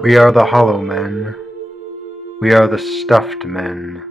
We are the hollow men. We are the stuffed men.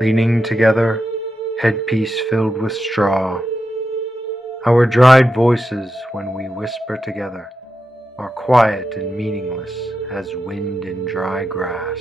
Leaning together, headpiece filled with straw. Our dried voices, when we whisper together, are quiet and meaningless as wind in dry grass.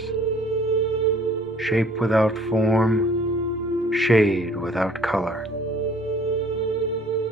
Shape without form, shade without color.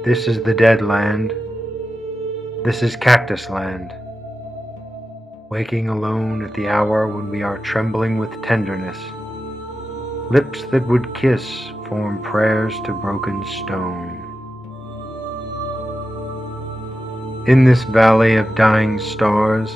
This is the dead land. This is cactus land waking alone at the hour when we are trembling with tenderness. Lips that would kiss form prayers to broken stone. In this valley of dying stars,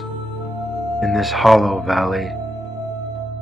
in this hollow valley,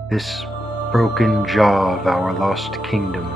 this broken jaw of our lost kingdom,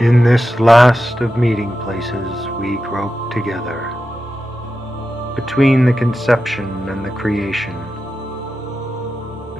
in this last of meeting places we grope together between the conception and the creation.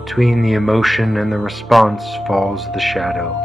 Between the emotion and the response falls the shadow.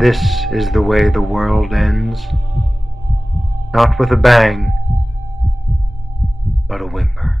This is the way the world ends, not with a bang, but a whimper.